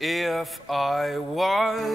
If I was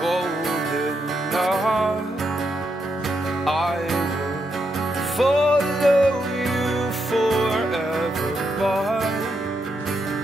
bold enough, I would follow you forever. But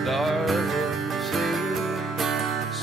darling, please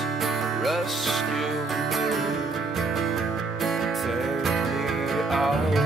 rescue me, take me out.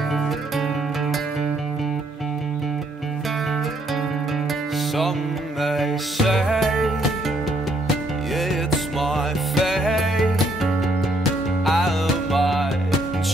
Some may say.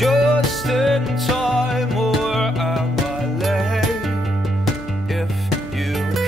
just in time or am I late if you?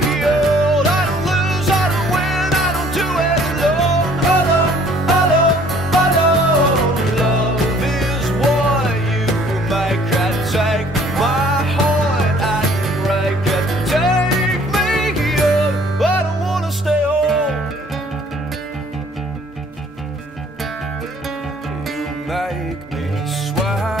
make me sweat,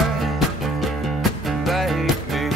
make me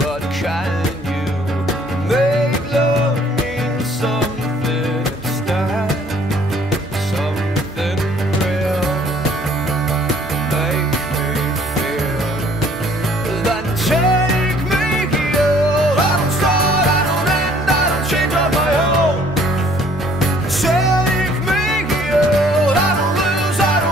but can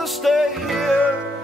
wanna stay here.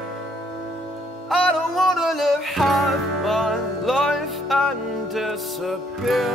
I don't wanna live half my life and disappear.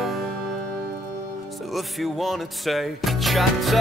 So if you wanna take a chance,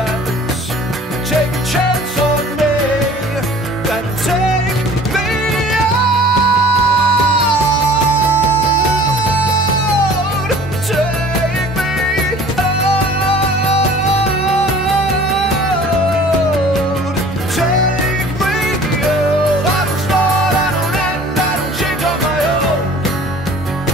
take a chance on me.